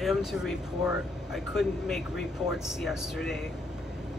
I am to report. I couldn't make reports yesterday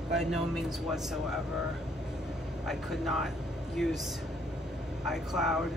by no means whatsoever. I could not use iCloud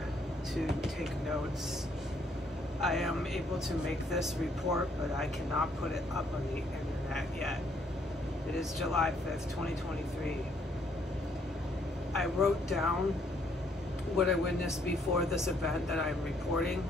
to take notes. I am able to make this report, but I cannot put it up on the internet yet. It is July 5th, 2023. I wrote down what I witnessed before this event that I'm reporting.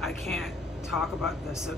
I can't talk about this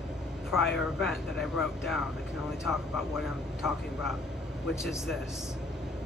prior event that I wrote down. I can only talk about what I'm talking about, which is this.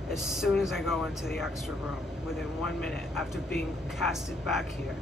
As soon as I go into the extra room, within one minute after being casted back here,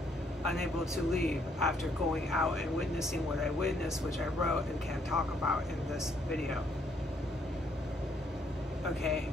unable to leave after going out and witnessing what I witnessed, which I wrote and can't talk about in this video. Okay.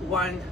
One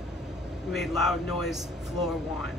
made loud noise, floor one.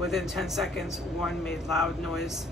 Within 10 seconds, one made loud noise,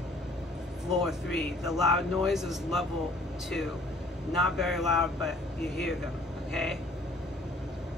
floor three. The loud noise is level two. Not very loud, but you hear them, okay?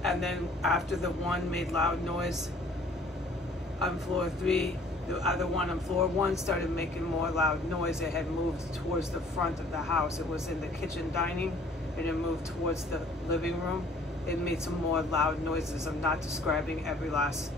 And then after the one made loud noise on floor three, the other one on floor one started making more loud noise. It had moved towards the front of the house. It was in the kitchen dining and it moved towards the living room. It made some more loud noises. I'm not describing every last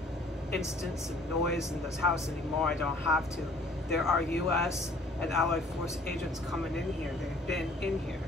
instance of noise in this house anymore. I don't have to. There are U.S. and Allied Force agents coming in here. They've been in here.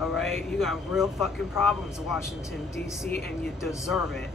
All right, you got real fucking problems, Washington D.C., and you deserve it.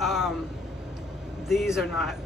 Um, these are not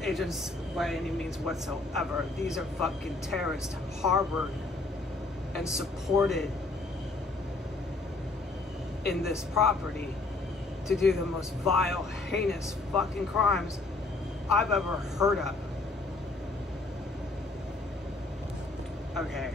agents by any means whatsoever. These are fucking terrorists harbored and supported in this property to do the most vile, heinous fucking crimes I've ever heard of. Okay.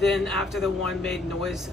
Then after the one made noise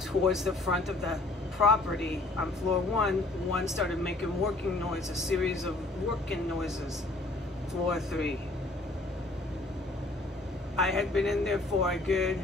towards the front of the property on floor one, one started making working noise, a series of working noises. Floor three. I had been in there for a good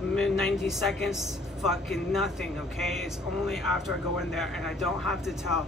90 seconds, fucking nothing, okay? It's only after I go in there and I don't have to tell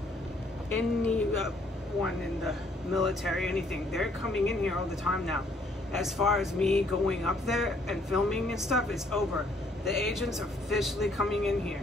anyone in the military anything. They're coming in here all the time now. As far as me going up there and filming and stuff, it's over. The agents are officially coming in here.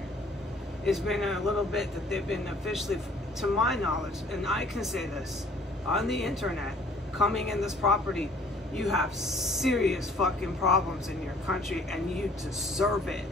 It's been a little bit that they've been officially, to my knowledge, and I can say this, on the internet, coming in this property you have serious fucking problems in your country and you deserve it.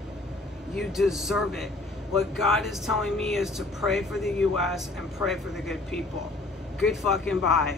You deserve it. What God is telling me is to pray for the U.S. and pray for the good people. Good fucking bye.